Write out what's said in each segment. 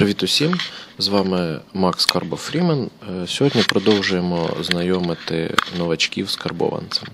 Привіт усім! З вами Макс Карбо Фрімен. Е, Сьогодні продовжуємо знайомити новачків з карбованцем.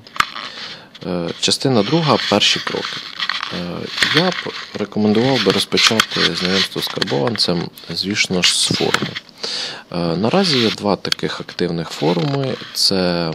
Частина друга перші кроки. Е, Я б рекомендував би розпочати знайомство з карбованцем, звісно ж, з форуму. Е, Наразі є два таких активних форуми: це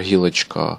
гілочка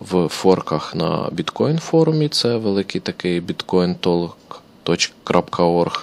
в форках на біткоін форумі, це великий такий bitcointalk.org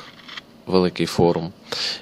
великий форум.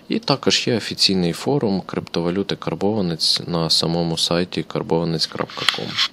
І також є офіційний форум криптовалюти Карбованець на самому сайті карбованець.com.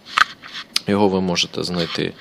Його ви можете знайти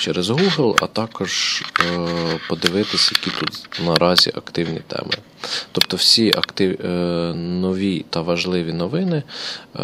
через Google, а також е, подивитись, які тут наразі активні теми. Тобто всі актив, е, нові та важливі новини е,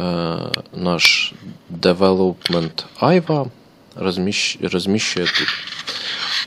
наш Development розміщ, розміщує тут.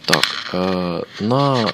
Так, е, на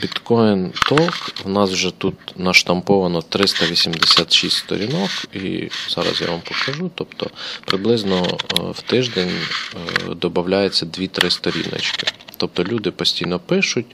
Bitcoin Talk в нас вже тут наштамповано 386 сторінок, і зараз я вам покажу. Тобто приблизно е, в тиждень е, додається 2-3 сторіночки. Тобто люди постійно пишуть,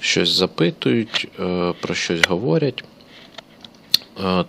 щось запитують, е, про щось говорять.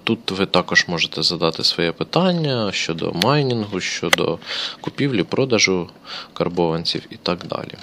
Тут ви також можете задати своє питання щодо майнінгу, щодо купівлі, продажу карбованців і так далі.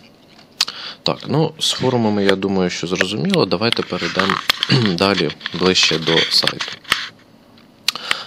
Так, ну з форумами я думаю, що зрозуміло. Давайте перейдемо далі ближче до сайту.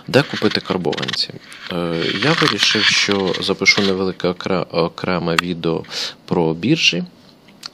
Де купити карбованці? Е, Я вирішив, що запишу невелике окреме відео про біржі,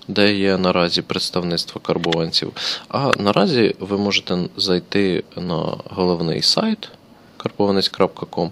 де є наразі представництво карбованців. А наразі ви можете зайти на головний сайт карбованець.com,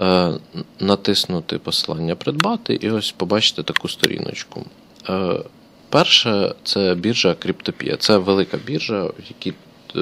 е, натиснути посилання придбати і ось побачите таку сторіночку. Е, Перше це біржа Криптопія. Це велика біржа, в якій е,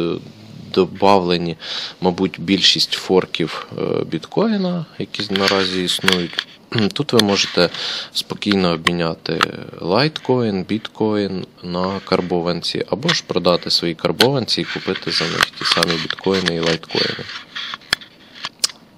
добавлені, мабуть, більшість форків е, біткоїна, які наразі існують. Тут ви можете спокійно обміняти лайткоін, біткоін на карбованці, або ж продати свої карбованці і купити за них ті самі біткоїни і лайткоїни.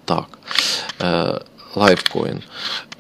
Так. Е, Lifecoin.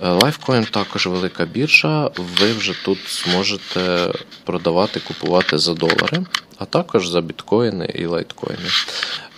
Е, Lifecoin також велика біржа. Ви вже тут зможете продавати, купувати за долари, а також за біткоїни і лайткоїни.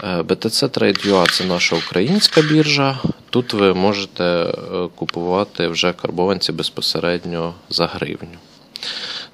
Е, BTC Trade.ua це наша українська біржа. Тут ви можете е, купувати вже карбованці безпосередньо за гривню.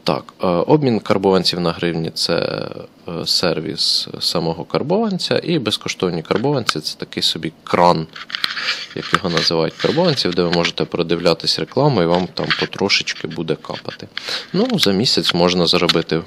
Так, е, обмін карбованців на гривні це е, сервіс самого карбованця, і безкоштовні карбованці це такий собі кран, як його називають карбованців, де ви можете продивлятись рекламу і вам там потрошечки буде капати. Ну, за місяць можна заробити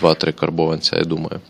2-3 карбованця, я думаю.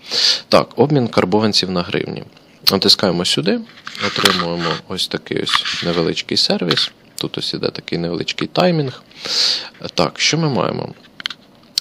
Так, обмін карбованців на гривні. Натискаємо сюди, отримуємо ось такий ось невеличкий сервіс. Тут ось іде такий невеличкий таймінг. Так, що ми маємо?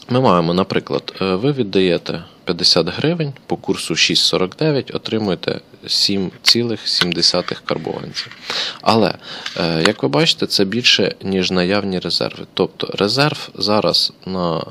Ми маємо, наприклад, е, ви віддаєте 50 гривень по курсу 6,49, отримуєте 7,7 карбованців. Але, е, як ви бачите, це більше, ніж наявні резерви. Тобто резерв зараз на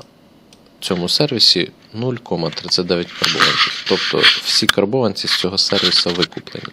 цьому сервісі 0,39 карбованців. Тобто всі карбованці з цього сервісу викуплені.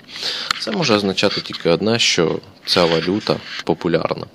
Це може означати тільки одне, що ця валюта популярна.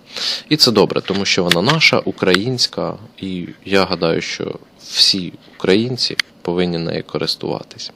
І це добре, тому що вона наша, українська, і я гадаю, що всі українці повинні нею користуватись.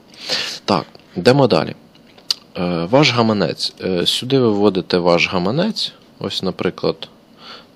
Так, йдемо далі. Е, Ваш гаманець. Е, Сюди ви вводите ваш гаманець. Ось, наприклад,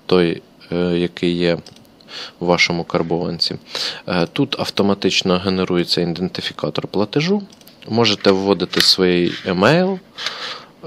той, е, який є у вашому карбованці. Е, Тут автоматично генерується ідентифікатор платежу. Можете вводити свій емейл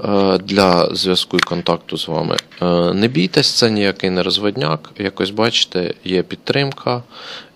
е, для зв'язку і контакту з вами. Е, Не бійтесь, це ніякий не розводняк. Якось бачите, є підтримка,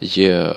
є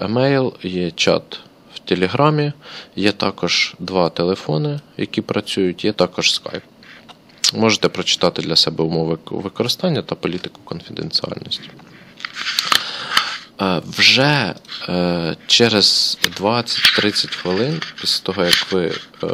емейл, є чат в Телеграмі, є також два телефони, які працюють, є також скайп. Можете прочитати для себе умови використання та політику конфіденціальності. Е, Вже е, через 20-30 хвилин, після того, як ви е,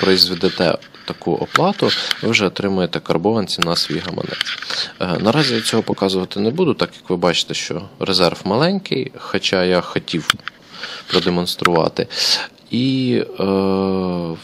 произведете таку оплату, ви вже отримуєте карбованці на свій гаманець. Наразі я цього показувати не буду, так як ви бачите, що резерв маленький, хоча я хотів продемонструвати. І,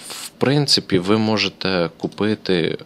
в принципі, ви можете купити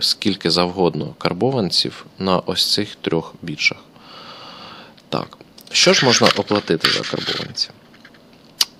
скільки завгодно карбованців на ось цих трьох біржах. Так, що ж можна оплатити за карбованці?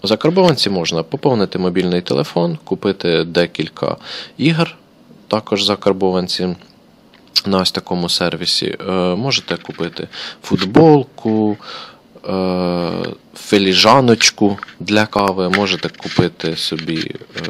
За карбованці можна поповнити мобільний телефон, купити декілька ігр, також за карбованці. На ось такому сервісі е, можете купити футболку, е, філіжаночку для кави, можете купити собі е,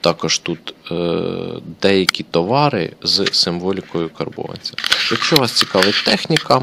також тут е, деякі товари з символікою карбованця. Якщо вас цікавить техніка,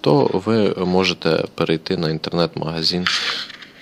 то ви можете перейти на інтернет-магазин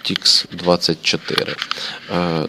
TIX24. Е,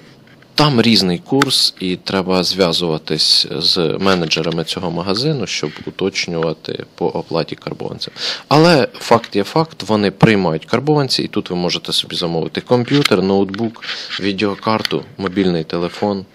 там різний курс, і треба зв'язуватись з менеджерами цього магазину, щоб уточнювати по оплаті карбованців. Але факт є факт, вони приймають карбованці, і тут ви можете собі замовити комп'ютер, ноутбук, відеокарту, мобільний телефон.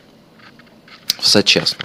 Все чесно.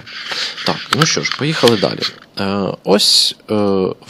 Так, ну що ж, поїхали далі. Е, Ось е,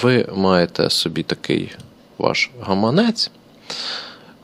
ви маєте собі такий ваш гаманець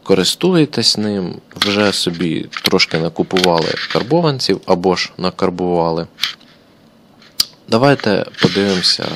користуєтесь ним, вже собі трошки накупували карбованців або ж накарбували. Давайте подивимося,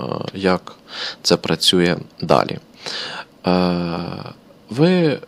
е, як це працює далі. Е, ви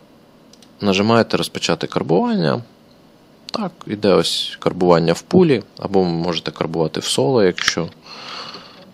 нажимаєте розпочати карбування. Так, іде ось карбування в пулі, або можете карбувати в соло, якщо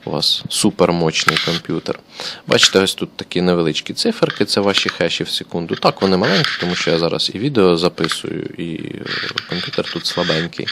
у вас супермощний комп'ютер. Бачите, ось тут такі невеличкі циферки, це ваші хеші в секунду. Так, вони маленькі, тому що я зараз і відео записую, і е, комп'ютер тут слабенький.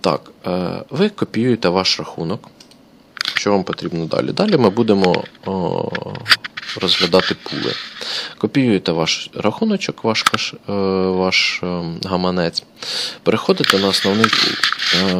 Так, е, ви копіюєте ваш рахунок. Що вам потрібно далі? Далі ми будемо о, розглядати пули. Копіюєте ваш рахуночок, ваш е, ваш гаманець. Переходите на основний пул.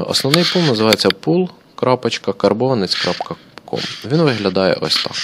Основний пул називається pool.карбованець.com він виглядає ось так.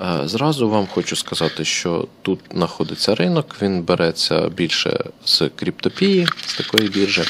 Е, зразу вам хочу сказати, що тут знаходиться ринок, він береться більше з криптопії, з такої біржі.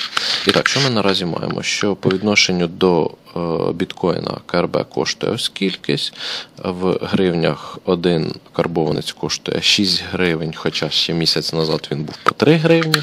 І так, що ми наразі маємо? Що по відношенню до е, біткоїна КРБ коштує ось кількість, в гривнях один карбованець коштує 6 гривень, хоча ще місяць назад він був по 3 гривні.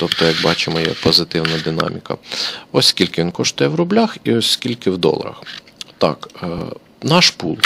Тобто, як бачимо, є позитивна динаміка. Ось скільки він коштує в рублях і ось скільки в доларах. Так, е, наш пул.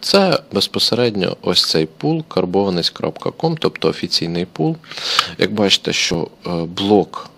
Це безпосередньо ось цей пул карбованець.com, тобто офіційний пул. Як бачите, що е, блок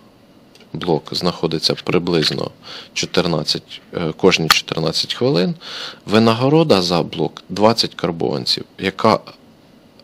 блок знаходиться приблизно 14, е, кожні 14 хвилин. Винагорода за блок 20 карбованців, яка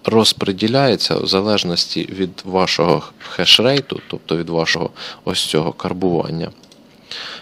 розподіляється в залежності від вашого хешрейту, тобто від вашого ось цього карбування,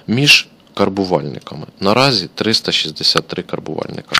між карбувальниками. Наразі 363 карбувальника.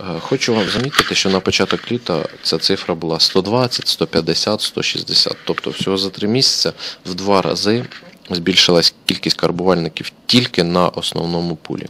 Е, хочу вам замітити, що на початок літа ця цифра була 120, 150, 160. Тобто всього за три місяці в два рази збільшилась кількість карбувальників тільки на основному пулі.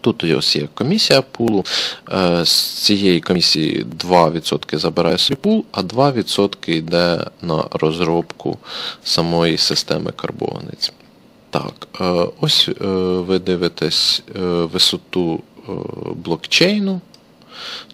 Тут ось є комісія пулу. Е, з цієї комісії 2% забирає свій пул, а 2% йде на розробку самої системи карбованиць. Так, е, ось е, ви дивитесь висоту блокчейну.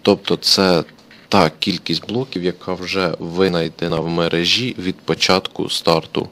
Тобто це та кількість блоків, яка вже винайдена в мережі від початку старту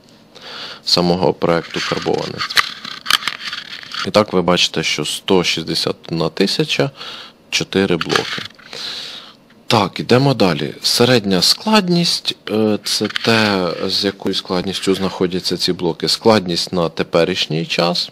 самого проекту карбованець. І так ви бачите, що 161 тисяча 4 блоки. Так, йдемо далі. Середня складність е, це те, з якою складністю знаходяться ці блоки. Складність на теперішній час.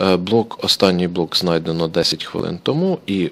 Е, блок, Останній блок знайдено 10 хвилин тому, і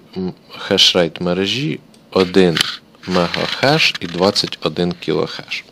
хешрейт мережі 1 мегахеш і 21 кілохеш.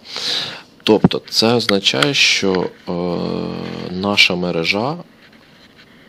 Тобто, це означає, що е, наша мережа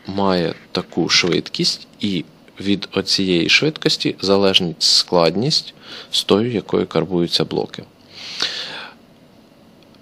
має таку швидкість і від оцієї швидкості залежить складність з тою, якою карбуються блоки.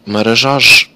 Мережа ж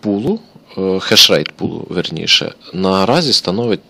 пулу, е, хешрейт пулу, верніше, наразі становить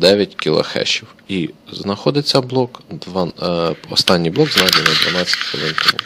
359 кілохешів. І знаходиться блок, два, е, останній блок знайдений 12 хвилин тому.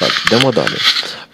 Так, йдемо далі.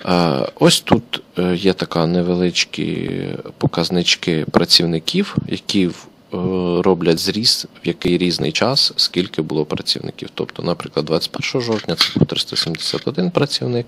Е, ось тут є така невеличкі показнички працівників, які Е, роблять зріз, в який різний час, скільки було працівників. Тобто, наприклад, 21 жовтня це був 371 працівник.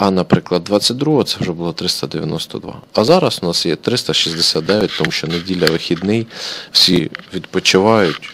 А, наприклад, 22 це вже було 392. А зараз у нас є 369, тому що неділя вихідний, всі відпочивають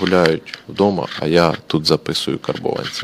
гуляють вдома, а я тут записую карбованці.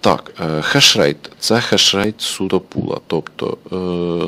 Так, е, хешрейт це хешрейт судопула. Тобто, е,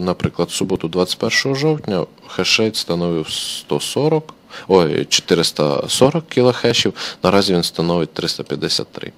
наприклад, суботу 21 жовтня хешрейт становив 140, ой, 440 кілохешів, наразі він становить 353.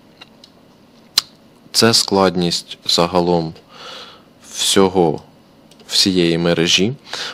Це складність загалом всього всієї мережі.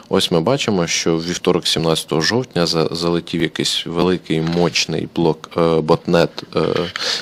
Ось ми бачимо, що в вівторок, 17 жовтня, залетів якийсь великий мощний блок е, ботнет е,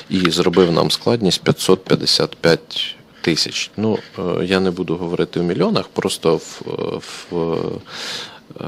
і зробив нам складність 555 тисяч. Ну, е, я не буду говорити в мільйонах, просто в, в,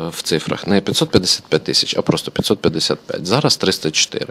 в цифрах. Не 555 тисяч, а просто 555. Зараз 304.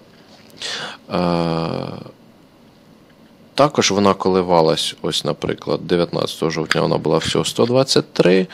Також вона коливалась, ось, наприклад, 19 жовтня вона була всього 123, е,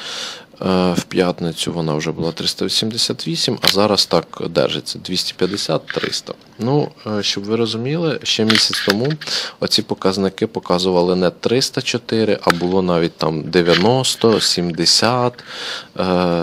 в п'ятницю вона вже була 388, а зараз так держиться 250-300. Ну, е, щоб ви розуміли, ще місяць тому оці показники показували не 304, а було навіть там 90, 70,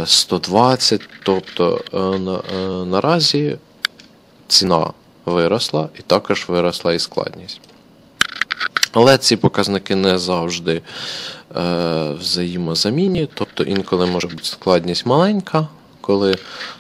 120. Тобто е, наразі ціна виросла і також виросла і складність. Але ці показники не завжди е, взаємозамінні, тобто інколи може бути складність маленька, коли,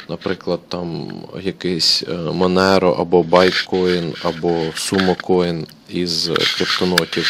наприклад, там якийсь е, Monero або Bytecoin, або SumoCoin із криптонотів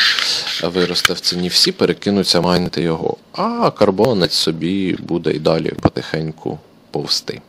виросте в ціні, всі перекинуться майнити його, а карбонець собі буде і далі потихеньку повсти.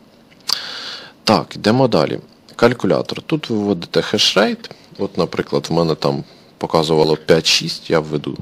Так, йдемо далі. Калькулятор. Тут ви вводите хешрейт. От, наприклад, в мене там показувало 5-6, я введу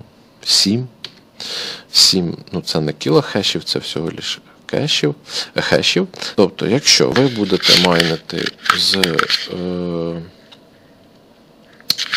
7. 7, ну це не кілохешів, це всього лише кешів, хешів. Тобто, якщо ви будете майнити з е,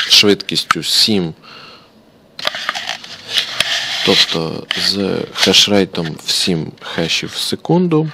швидкістю 7, тобто з хешрейтом в 7 хешів в секунду,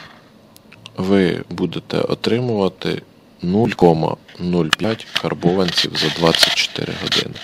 ви будете отримувати 0,05 карбованців за 24 години.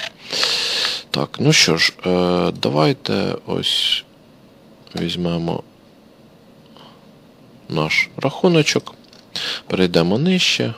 Так, ну що ж, е, давайте ось візьмемо наш рахуночок, перейдемо нижче,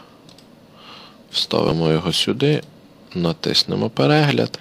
вставимо його сюди, натиснемо перегляд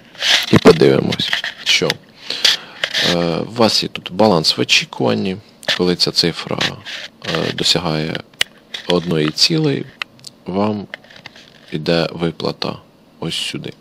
і подивимось, що е, у вас є тут баланс в очікуванні, коли ця цифра е, досягає одної цілої, вам йде виплата ось сюди.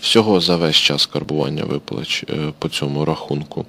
Всього за весь час карбування виплач... Е, по цьому рахунку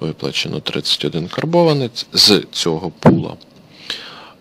виплачено 31 карбованець з цього пула.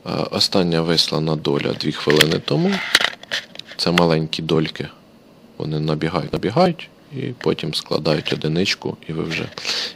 Е, остання вислана доля 2 хвилини тому. Це маленькі дольки. Вони набігають, набігають і потім складають одиничку, і ви вже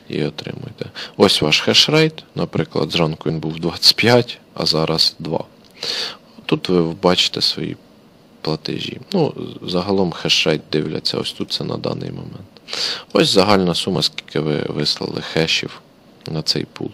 її отримуєте. Ось ваш хешрейт. Наприклад, зранку він був 25, а зараз 2. Тут ви бачите свої платежі. Ну, Загалом хешрейт дивляться, ось тут це на даний момент. Ось загальна сума, скільки ви вислали хешів на цей пул.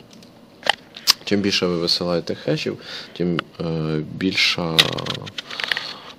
Чим більше ви висилаєте хешів, тим е, більша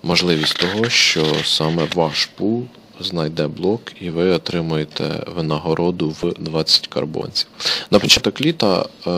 можливість того, що саме ваш пул знайде блок, і ви отримуєте винагороду в 20 карбонців. На початок літа е,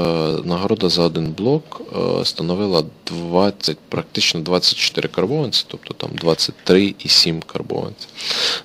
нагорода за один блок е, становила 20, практично 24 карбованці, тобто там 23,7 карбованців.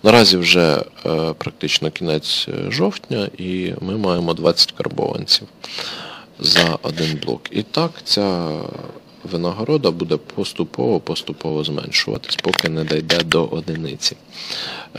Наразі вже е, практично кінець жовтня, і ми маємо 20 карбованців за один блок. І так, ця винагорода буде поступово-поступово зменшуватись, поки не дійде до одиниці.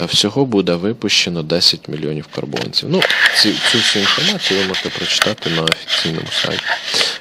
Е, всього буде випущено 10 мільйонів карбонців. Ну, ці, Цю всю інформацію ви можете прочитати на офіційному сайті.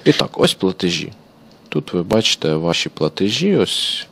І так, ось платежі. Тут ви бачите ваші платежі, ось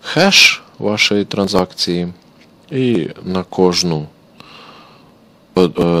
хеш вашої транзакції. І на кожну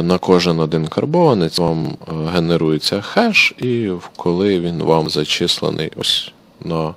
на кожен один карбованець вам е, генерується хеш, і коли він вам зачислений ось на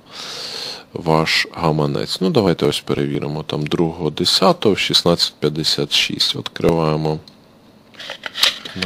ваш гаманець. Ну, давайте ось перевіримо. Там 2.10 1656. Відкриваємо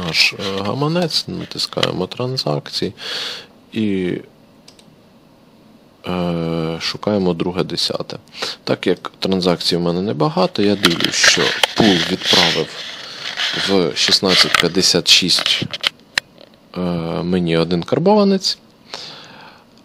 наш е, гаманець, натискаємо транзакції і е, шукаємо друге десяте. Так як транзакцій в мене небагато, я дивлюсь, що пул відправив в 1656 е, мені один карбованець.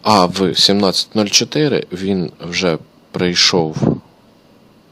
А в 17.04 він вже прийшов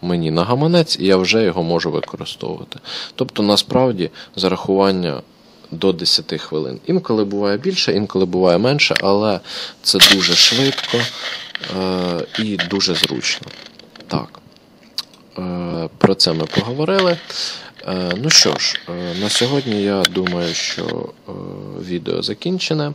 мені на гаманець, і я вже його можу використовувати. Тобто, насправді, зарахування до 10 хвилин. Інколи буває більше, інколи буває менше, але це дуже швидко е- і дуже зручно. Так. Про це ми поговорили. Е, Ну що ж, е, на сьогодні я думаю, що е, відео закінчене.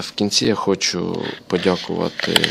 В кінці я хочу подякувати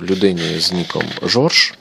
людині з ніком Жорж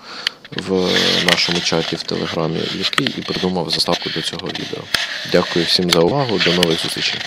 в нашому чаті в Телеграмі, який і придумав заставку до цього відео. Дякую всім за увагу. До нових зустрічей.